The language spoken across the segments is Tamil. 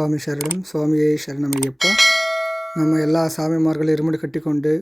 சுவாமி சரணம். சுவாமியே சரணம் ஐயப்பா. நம்ம எல்லா சாமிமார்களும் இருமுடி கட்டிக்கொண்டு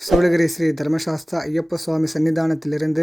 சூளகிரி ஸ்ரீ தர்மசாஸ்தா ஐயப்ப சுவாமி சன்னிதானத்திலிருந்து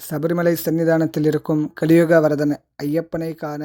சபரிமலை சன்னிதானத்தில் இருக்கும் கலியுக வரதன் ஐயப்பனை காண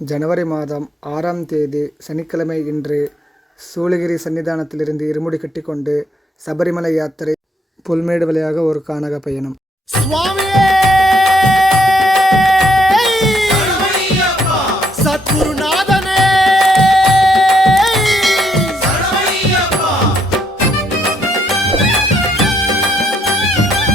ஜனவரி மாதம் ஆறாம் தேதி சனிக்கிழமை இன்று சூளகிரி சன்னிதானத்திலிருந்து இருமுடி கட்டிக்கொண்டு சபரிமலை யாத்திரை புல்மேடு வழியாக ஒரு கானக பயணம். சுவாமியே!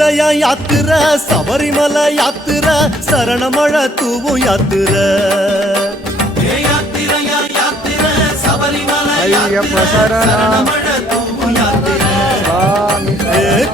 யாத்திரையா யாத்திர சபரிமல யாத்திர சரணமழ தூவும் யாத்திர.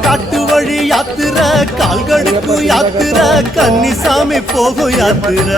காட்டு வழி யாத்திர கால்கடுக்கு யாத்திர கன்னிசாமி போகும் யாத்திர.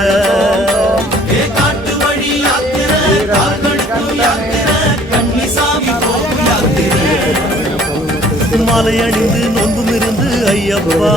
மாலை அணிந்து நொந்தும் இருந்து ஐயப்பா.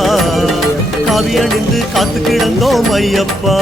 காவி அணிந்து காத்து கிடந்தோம் ஐயப்பா.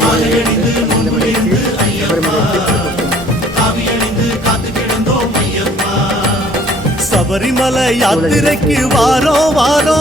அணிந்து சபரிமலை யாத்திரைக்கு வாரோ வாரோ.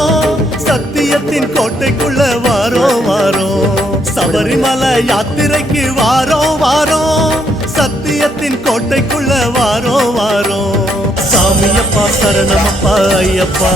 சத்தியத்தின் கோட்டைக்குள்ள வாரோ வாரோ. சபரிமலை யாத்திரைக்கு வாரோ வாரோ. சத்தியத்தின் கோட்டைக்குள்ள வாரோ வாரோ. சாமியப்பா சரணமப்பா ஐயப்பா.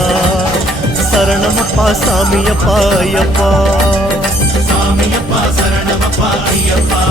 சரணமப்பா சாமியப்பா ஐயப்பா. சாமியப்பா சரணமப்பா ஐயப்பா.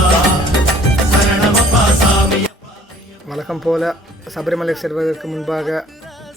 வழக்கம் போல சபரிமலை செல்வதற்கு முன்பாக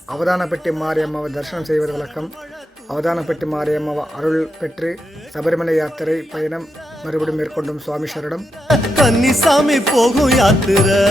அவதானப்பட்டி மாரியம்மாவை தரிசனம் செய்வது வழக்கம். அவதானப்பட்டி மாரியம்மாவை அருள் பெற்று சபரிமலை யாத்திரை பயணம் மறுபடியும் மேற்கொண்டும் சுவாமி சரணம். கன்னிசாமி போகும் யாத்திரை.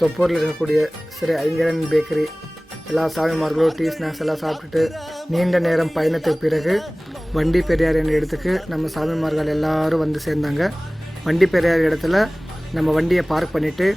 தொப்பூரில் இருக்கக்கூடிய ஸ்ரீ ஐங்கரன் பேக்கரி எல்லா சாமிமார்களும் டீ ஸ்நாக்ஸ் எல்லாம் சாப்பிட்டுட்டு நீண்ட நேரம் பயணத்துக்கு பிறகு வண்டி பெரியார் என்ற இடத்துக்கு நம்ம சாமிமார்கள் எல்லாரும் வந்து சேர்ந்தாங்க. வண்டி பெரியார் இடத்துல நம்ம வண்டியை பார்க் பண்ணிவிட்டு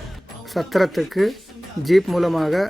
சத்திரத்துக்கு ஜீப் மூலமாக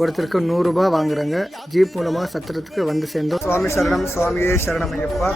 ஒருத்தருக்கு நூறுரூபா வாங்குறாங்க. ஜீப் மூலமாக சத்திரத்துக்கு வந்து சேர்ந்தோம். சுவாமி சரணம் சுவாமியே சரணம் ஐயப்பா.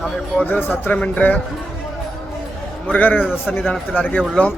நாம் இப்போது சத்திரம் என்ற முருகர் சன்னிதானத்தில் அருகே உள்ளோம்.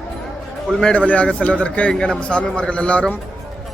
புல்மேடு வழியாக செல்வதற்கு இங்கே நம்ம சாமிமார்கள் எல்லாரும்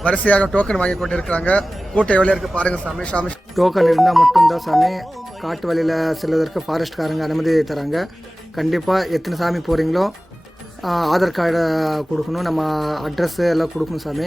வரிசையாக டோக்கன் வாங்கி கொண்டிருக்கிறாங்க. கூட்ட எவ்வளோ இருக்குது பாருங்கள் சாமி. சாமி டோக்கன் இருந்தால் மட்டும்தான் சாமி. காட்டு வழியில் செல்வதற்கு ஃபாரஸ்ட்காரங்க அனுமதி தராங்க. கண்டிப்பாக எத்தனை சாமி போகிறீங்களோ ஆதார் கார்டை கொடுக்கணும். நம்ம அட்ரஸ்ஸு எல்லாம் கொடுக்கணும் சாமி.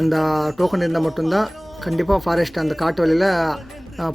அந்த டோக்கன் இருந்தால் மட்டும்தான் கண்டிப்பாக ஃபாரஸ்ட் அந்த காட்டு வழியில்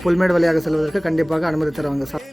புல்மேடு வழியாக செல்வதற்கு கண்டிப்பாக அனுமதி தருவாங்க சார்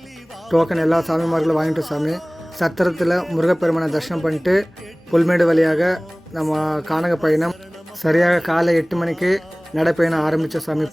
டோக்கன் எல்லா சாமிமார்களும் வாங்கிட்டு சாமி. சத்திரத்தில் முருகப்பெருமானை தரிசனம் பண்ணிட்டு புல்மேடு வழியாக நம்ம கானக பயணம் சரியாக காலை எட்டு மணிக்கு நடைப்பயணம் ஆரம்பித்த சாமி.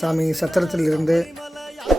சாமி சத்திரத்தில் இருந்து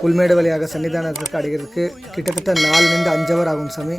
புல்மேடு வழியாக சன்னிதானத்திற்கு அடைகிறதுக்கு கிட்டத்தட்ட நாலுலேருந்து அஞ்சு அவர் ஆகும் சாமி.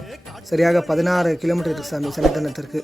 சரியாக பதினாறு கிலோமீட்டர் இருக்கு சாமி சன்னிதானத்திற்கு.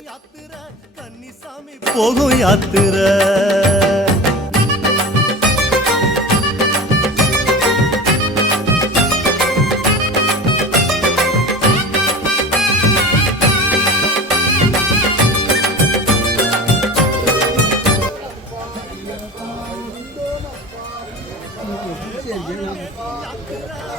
போகும் யாத்திரை.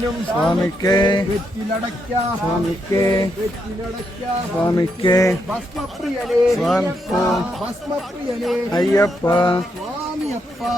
இன்னும் சுவாமிக்கு வெற்றி நடக்க சுவாமிக்கு வெற்றி நடக்க. சுவாமிக்கு. பஸ்மப்பிரியனே சுவாமிப்பா பஸ்மப்பிரியனே ஐயப்பா. சுவாமியப்பா.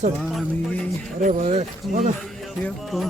சுவாமி அரே ஐயப்பா.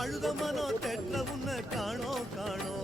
அழுதமனோ தெட்ல உன்ன காணோ காணோ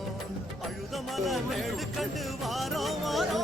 அழுத மன மேடு கண்டு வாரோ வாரோ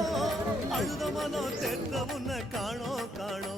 அழுதமனோ தெட்ல உன்ன காணோ காணோ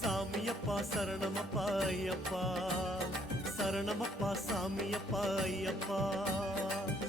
சாமியப்பா சரணமப்பா ஐயப்பா. சரணமப்பா சாமியப்பா ஐயப்பா.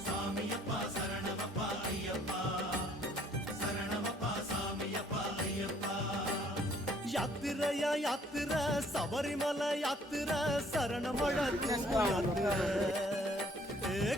சாமியப்பா யாத்திரையா யாத்திர சபரிமலை யாத்திர சரணமழ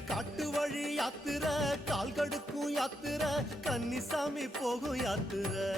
காட்டு வழி யாத்திர கால் கடுக்கும் யாத்திர கன்னிசாமி போகும் யாத்திரை.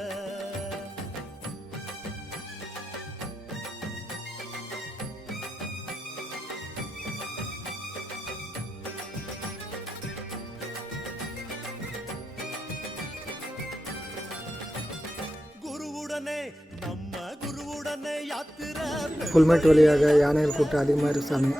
குருவுடனே வழியாக யானைகள் கூட்டம் அதிகமாக இருக்கு சாமி.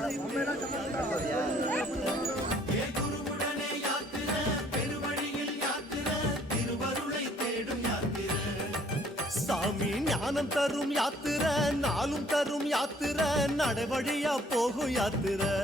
சாமி ஞானம் தரும் யாத்திர நாளும் தரும் யாத்திர நடவழியா போகும் யாத்திரை.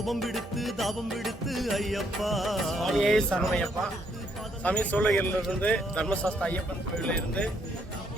கோபம் விடுத்து தாபம் விடுத்து ஐயப்பா. சுவாமியே சரணமையப்பா சாமி சூளகிரிலிருந்து தர்மசாஸ்திர ஐயப்பன் கோயிலில் இருந்து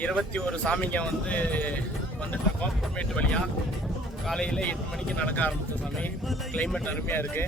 இருபத்தி ஒரு சாமிங்க வந்து வந்துட்டு இருக்கோம் புல்மேட்டு வழியா. காலையில் எட்டு மணிக்கு நடக்க ஆரம்பிச்சோம் சாமி. கிளைமேட் அருமையாக இருக்கு.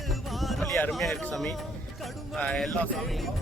வழி அருமையாக இருக்கு சாமி. எல்லா சாமியும்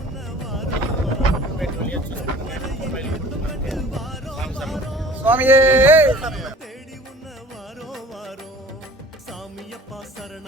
புல்மேட்டு வழியா சூஸ் பண்ணுங்க கோயிலுக்கு கூட்டிட்டு வாங்க. சாமி. சுவாமியே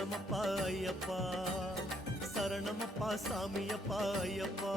சரணமப்பா ஐயப்பா. சரணமப்பா சாமியப்பா ஐயப்பா.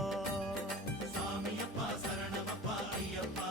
சாமியப்பா சரணமப்பா ஐயப்பா.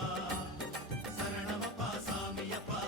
சரணமப்பா சாமியப்பா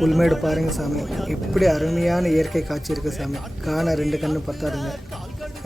புல்மேடு பாருங்க சாமி. இப்படி அருமையான இயற்கை காட்சி இருக்கு சாமி. காண ரெண்டு கண்ணு பத்தாதுங்க.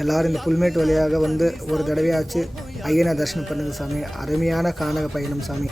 எல்லாரும் இந்த புல்மேட்டு வழியாக வந்து ஒரு தடவையாச்சு ஐயனை தரிசனம் பண்ணுங்க சாமி. அருமையான கானக பயணம் சாமி.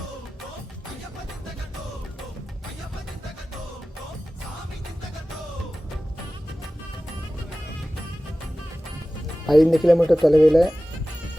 ஐந்து கிலோமீட்டர் தொலைவில்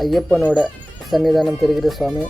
ஐயப்பனோட சன்னிதானம் தெரிகிற சுவாமி.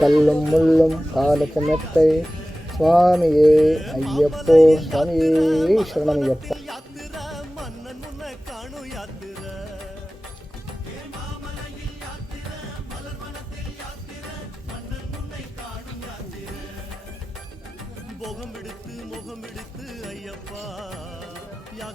கல்லும் முள்ளும் காலுக்கு மெத்தை. சுவாமியே ஐயப்போ சுவாமியே சரணம் ஐயப்பா.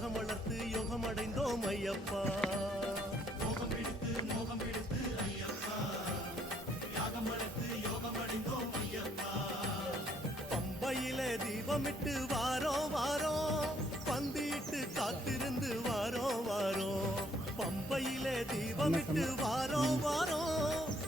யாகம் வளர்த்து யோகம் அடைந்தோம் ஐயப்பா. போகம் எடுத்து மோகம் எடுத்து ஐயப்பா. யாகம் வளர்த்து யோகம் அடைந்தோம் ஐயப்பா. பம்பையிலே தீபமிட்டு வாரோ வாரோ. பந்திட்டு காத்திருந்து வாரோ வாரோ. பம்பையிலே தீபமிட்டு வாரோ வாரோ.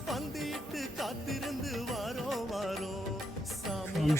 பந்திட்டு காத்திருந்து வாரோ வாரோ. சாமி.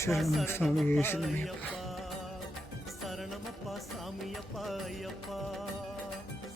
ஐயப்பா. சாமியப்பா ஐயப்பா.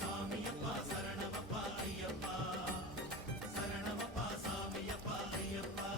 சாமியப்பா சரணமப்பா ஐயப்பா. சரணமப்பா சாமியப்பா ஐயப்பா.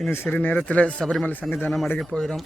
இன்னும் சிறு நேரத்தில் சபரிமலை சன்னிதானம் அடைக்க போகிறோம்.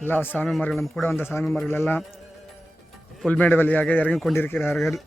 எல்லா சாமிமார்களும் கூட வந்த சாமிமார்கள் எல்லாம் புல்மேடு வழியாக இறங்கி கொண்டிருக்கிறார்கள்.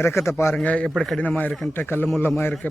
இறக்கத்தை பாருங்கள் எப்படி கடினமாக இருக்குன்ட்டு கல்லு முள்ளமாக இருக்கு.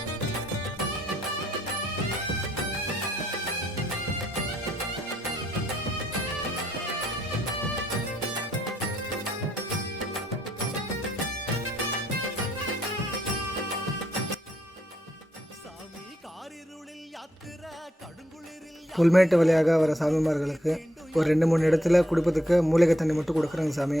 புல்மேட்டு வழியாக வர சாமிமார்களுக்கு ஒரு ரெண்டு மூணு இடத்துல குடிப்பதுக்கு மூலிகை தண்ணி மட்டும் கொடுக்குறாங்க சாமி.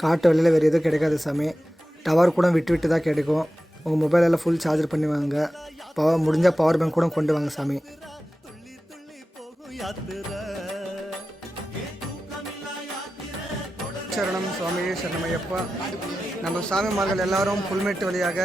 காட்டு வழியில் வேறு எதுவும் கிடைக்காது சாமி. டவர் கூட விட்டு விட்டு தான் கிடைக்கும். உங்கள் மொபைலெல்லாம் ஃபுல் சார்ஜர் பண்ணி வாங்க. பவர் முடிஞ்சால் பவர் பேங்க் கூட கொண்டு வாங்க சாமி. சரணம் சுவாமி சுவாமியே சரணமையப்பா. நம்ம சாமிமார்கள் எல்லாரும் புல்மேட்டு வழியாக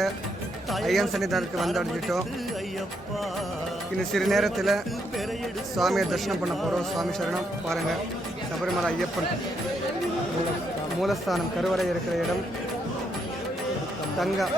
ஐயன் சன்னிதானத்துக்கு வந்து அடைஞ்சிட்டோம். இன்னும் சிறு நேரத்தில் சுவாமியை தரிசனம் பண்ண போகிறோம் சுவாமி சரணம். பாருங்கள் சபரிமலை ஐயப்பன். மூல- மூலஸ்தானம் கருவறை இருக்கிற இடம். தங்க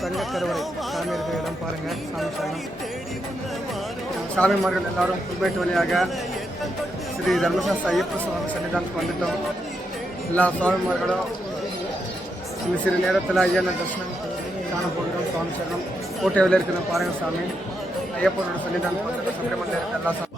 தங்க கருவறை சாமி இருக்கிற இடம் பாருங்கள் சாமி சரணம். சாமிமார்கள் எல்லாரும் புல்மேட்டு வழியாக ஸ்ரீ தர்மசாஸ்திர ஐயப்ப சுவாமி சன்னிதானத்துக்கு வந்துட்டோம். எல்லா சுவாமிமார்களும் இன்னும் சிறு நேரத்தில் ஐயனை தரிசனம் காண போகிறோம். சுவாமி சரணம். கோட்டையில் இருக்கிற பாருங்க சாமி. ஐயப்பனோட சன்னிதானம் வந்துட்டு சபரிமலை இருக்க எல்லா சாமி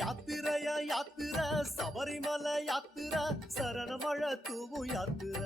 யாத்திரைய யாத்திர சபரிமலை யாத்திர சரணமழ தூவு யாத்திர.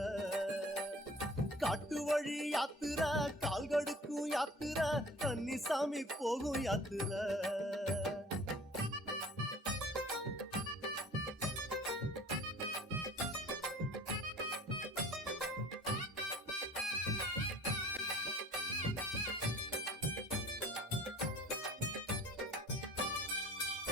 காட்டு வழி யாத்திர கால்கடுக்கும் யாத்திர கன்னிசாமி போகும் யாத்திர.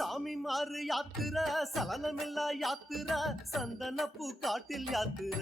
சாமி மாறு யாத்திர சலனமில்லா யாத்திர சந்தனப்பு காட்டில் யாத்திர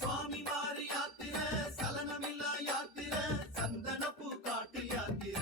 சுவாமி மாறு யாத்திர சலனமில்லா யாத்திர சந்தனப்பு காட்டில் யாத்திர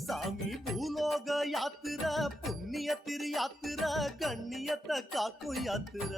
சாமி பூலோக யாத்திர புண்ணிய திரு யாத்திர கண்ணியத்தை காக்கும் யாத்திர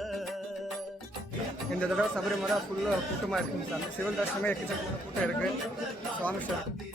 இந்த தடவை சபரிமலை ஃபுல்லாக கூட்டமாக இருக்குங்க சாமி சிவன் தரிசனமே எக்கச்சக்கமான கூட்டம் இருக்குது சுவாமி சரணம்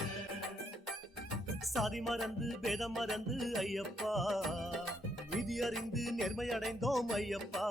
சாதி மறந்து பேதம் மறந்து ஐயப்பா. விதி அறிந்து நேர்மை அடைந்தோம் ஐயப்பா.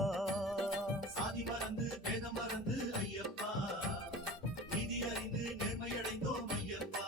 சாதி மறந்து பேதம் மறந்து ஐயப்பா. விதி அறிந்து நேர்மை அடைந்தோம் ஐயப்பா.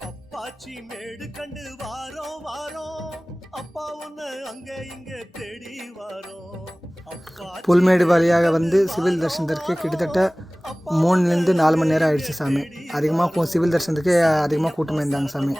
அப்பாச்சி மேடு கண்டு வாரோம் வாரோம். அப்பா உன்னை அங்க இங்க தேடி வாரோம். புல்மேடு வழியாக வந்து சிவில் தரிசனத்திற்கு கிட்டத்தட்ட மூணுலேருந்து நாலு மணி நேரம் ஆயிடுச்சு சாமி. அதிகமாக சிவில் தரிசனத்துக்கு அதிகமாக கூட்டமாக இருந்தாங்க சாமி.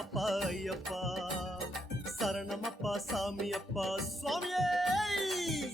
சரணமப்பா சாமி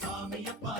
சாமியப்பா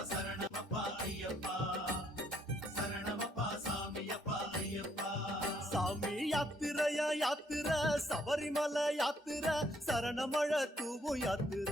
சாமி யாத்திரைய யாத்திர சபரிமலை யாத்திர சரணமழ தூவு யாத்திர.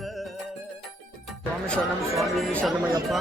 சுவாமி சரணம் சுவாமி சரணமையப்பா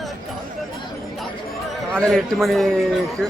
காலையில் எட்டு மணிக்கு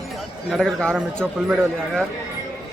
நடக்கிறதுக்கு ஆரம்பித்தோம் புல்மேடு வழியாக.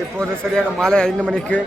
இப்போது சரியாக மாலை ஐந்து மணிக்கு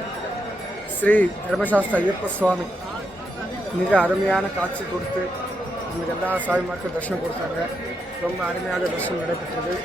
ஸ்ரீ தர்மசாஸ்திர ஐயப்ப சுவாமி மிக அருமையான காட்சி கொடுத்து நமக்கு எல்லா சாமிமாருக்கும் தர்ஷனம் கொடுத்தாங்க. ரொம்ப அருமையாக தரிசனம் நடைபெற்றது.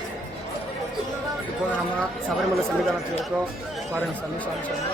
இப்போது நம்ம சபரிமலை சன்னிதானத்தில் இருக்கோம். பாருங்கள் சாமி சுவாமி சாமி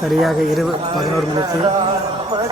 சரியாக இரவு பதினோரு மணிக்கு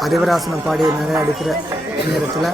அறிவராசனம் பாடி நிறைய அடிக்கிற நேரத்தில்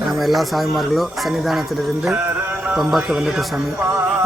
நம்ம எல்லா சாமிமார்களும் சன்னிதானத்திலிருந்து பம்பாக்கு வந்துட்டு சாமி.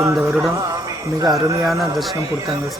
இந்த வருடம் மிக அருமையான தரிசனம் கொடுத்தாங்க சாமி.